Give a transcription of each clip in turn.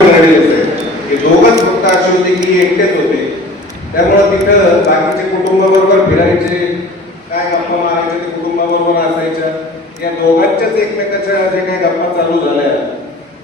हे दोघच फक्त असे होते की एकटेच होते. त्यामुळं तिथं बाकीचे कुटुंबाबरोबर फिरायचे काय गप्पा मारायचे ते कुटुंबाबरोबर असायच्या. या दोघांच्याच एकमेकाच्या जे काही गप्पा चालू झाल्या.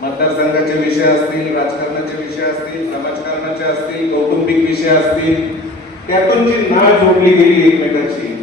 मतदारसंघाचे विषय असतील राजकारणाचे विषय असतील समाजकारणाचे असतील कौटुंबिक विषय असतील त्यातून जी नाळ जोडली गेली एकमेकाची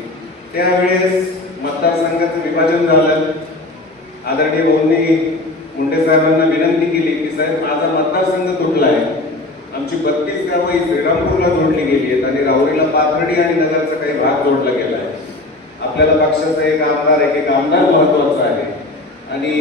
त्यावेळेस मतदारसंघाचं विभाजन झालं. आदरणीय भाऊंनी मुंडे साहेबांना विनंती केली की साहेब माझा मतदारसंघ तुटला आहे आमची बत्तीस गावं ही श्रीरामपूरला जोडली गेली आहेत आणि राहुरीला पाथर्डी आणि नगरचा काही भाग जोडला गेला आहे आपल्याला पक्षाचा एक आमदार एक एक आमदार महत्त्वाचा आहे. आणि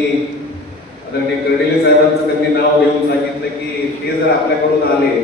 आदरणीय कर्डिले साहेबांचं त्यांनी नाव घेऊन सांगितलं की ते जर आपल्याकडून आले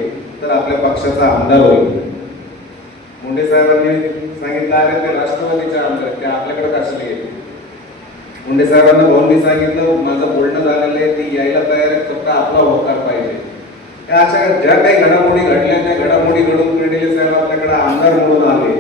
तर आपल्या पक्षाचा आमदार होईल. मुंडे साहेबांनी सांगितलं अरे ते राष्ट्रवादीचे आमदार ते आपल्याकडे कशाला गेले मुंडे साहेबांना भाऊंनी सांगितलं माझं बोलणं झालेलं आहे ती यायला तयार आहे फक्त आपला होकार पाहिजे. त्या अशा ज्या काही घडामोडी घडल्या त्या घडामोडी घडून क्रेडिले साहेब आपल्याकडे आमदार म्हणून आले.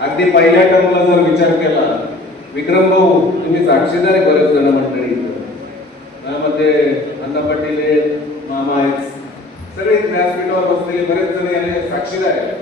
अगदी पहिल्या टर्मला जर विचार केला विक्रम भाऊ तुम्ही साक्षीदार आहे बरेच जण मंडळी त्यामध्ये अण्णा पाटील आहेत, मामा आहेत सगळे व्यासपीठावर बसलेले बरेच जण याने साक्षीदार आहेत.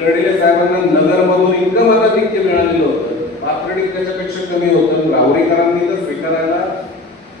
कर्डिले साहेबांना नगरमधून इतकं मताधिक्य मिळालेलं होतं. पाथर्डी त्याच्यापेक्षा कमी होतं. राहुरीकरांनी तर स्वीकारायला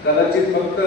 कदाचित फक्त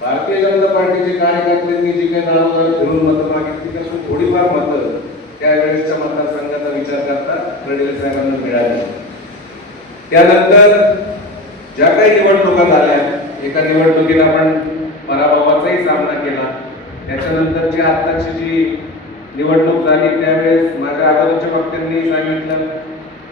भारतीय जनता पार्टीचे कार्यकर्त्यांनी जी काही नाव फिरून मतं मागितली त्यातून थोडीफार मतं त्यावेळेसच्या मतदारसंघाचा विचार करता कर्डिले साहेबांना मिळाली. त्यानंतर ज्या काही निवडणुका झाल्या एका निवडणुकीत आपण पराभवाचाही सामना केला. त्याच्यानंतरची आत्ताची जी निवडणूक झाली त्यावेळेस माझ्या अगोदरच्या वक्त्यांनी सांगितलं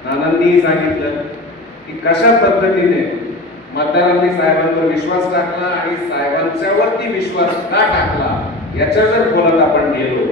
नानांनीही सांगितलं. की कशा पद्धतीने मतदारांनी साहेबांवर विश्वास टाकला आणि साहेबांच्यावरती विश्वास का टाकला याच्या जर बोलत आपण गेलो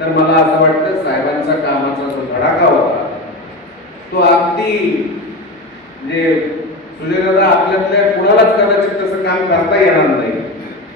तर मला असं वाटतं साहेबांचा कामाचा जो धडाका होता तो अगदी म्हणजे सुजयदादा आपल्यातल्या कुणालाच कदाचित तसं काम करता येणार नाही.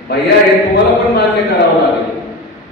भैया हे तुम्हाला पण मान्य करावं लागेल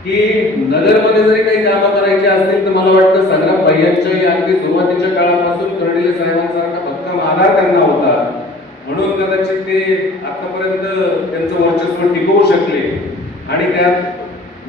की नगरमध्ये जरी काही कामं असतील तर मला वाटतं संग्राम भैयांच्याही अगदी सुरुवातीच्या काळापासून कर्डिले साहेबांसारखा भक्कम आधार त्यांना होता. म्हणून कदाचित ते आतापर्यंत त्यांचं वर्चस्व टिकवू शकले. आणि त्यात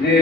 जे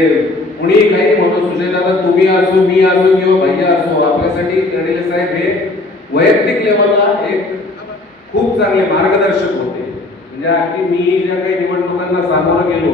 कुणी काही म्हणतो सुजयदादा तुम्ही असो मी असो किंवा भैया असो आपल्यासाठी कर्डिले साहेब हे वैयक्तिक लेवलला एक खूप चांगले मार्गदर्शक होते. म्हणजे अगदी मी ज्या काही निवडणुकांना सामोरं गेलो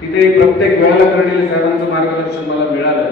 तिथे प्रत्येक वेळेला कर्डिले साहेबांचं मार्गदर्शन मला मिळालं.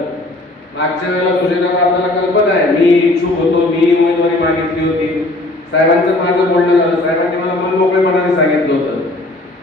मागच्या वेळेला सुजयदादा आपल्याला कल्पना आहे. मी इच्छुक होतो मी उमेदवारी मागितली होती. साहेबांचं माझं बोलणं झालं. साहेबांनी मला मन मोकळेपणाने सांगितलं होतं.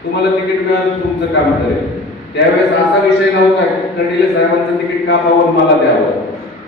तुम्हाला तिकीट मिळालं तुमचं काम करेल. त्यावेळेस असा विषय नव्हता कर्डिले साहेबांचं तिकीट का पाहून मला द्यावं?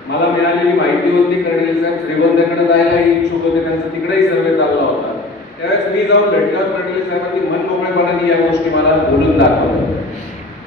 मला मिळालेली माहिती होती. कर्डिले साहेब श्रीगोंद्याकडे जायला इच्छुक होते. त्यांचा तिकडेही सर्वे चालला होता. त्यावेळेस मी जाऊन भेटल्यावर कर्डिले साहेबांनी मन मोकळेपणाने या गोष्टी मला बोलून दाखवल्या.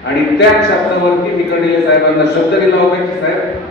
आणि त्याच शब्दावरती मी कर्डिले साहेबांना शब्द दिला होता की साहेब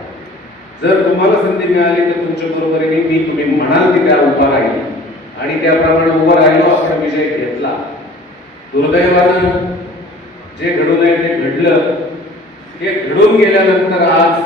जर तुम्हाला संधी मिळाली तर तुमच्या बरोबरीने मी तुम्ही म्हणाल की त्या उभा राहील. आणि त्याप्रमाणे उभं राहिलो आपण विजय घेतला. दुर्दैवानं जे घडू आहे ते घडलं. हे घडून गेल्यानंतर आज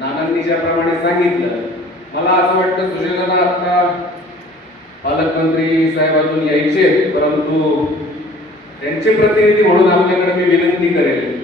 नानांनी ज्याप्रमाणे सांगितलं मला असं वाटतं सुजयदादा आता पालकमंत्री साहेब अजून यायचे परंतु त्यांचे प्रतिनिधी म्हणून आपल्याकडे मी विनंती करेल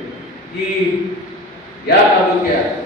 की या तालुक्यात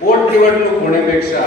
पोटनिवडणूक होण्यापेक्षा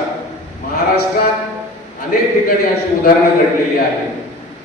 महाराष्ट्रात अनेक ठिकाणी अशी उदाहरणं घडलेली आहेत.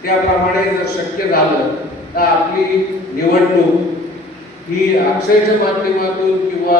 त्याप्रमाणे जर शक्य झालं तर आपली निवडणूक ही अक्षयच्या माध्यमातून किंवा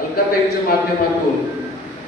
अलकाताईच्या माध्यमातून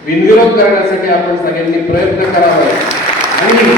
बिनविरोध करण्यासाठी आपण सगळ्यांनी प्रयत्न करावा. आणि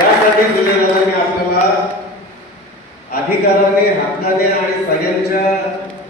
यासाठी जुलेदारांनी आपल्याला अधिकाराने हक्काने आणि सगळ्यांच्या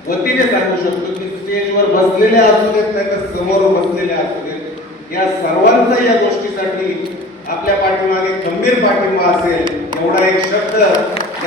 वतीने सांगू शकतो की स्टेजवर बसलेले असू देत नाही तर समोर बसलेले असू देत या सर्वांचा या गोष्टीसाठी आपल्या पाठीमागे गंभीर पाठिंबा असेल एवढा एक शब्द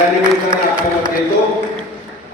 या निमित्तानं आपल्याला देतो.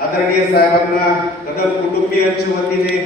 आदरणीय साहेबांना कदम कुटुंबियांच्या वतीने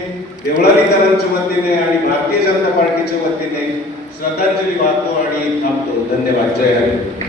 देवळालीकरांच्या वतीने आणि भारतीय जनता पार्टीच्या वतीने श्रद्धांजली वाहतो आणि थांबतो. धन्यवाद. जय Hari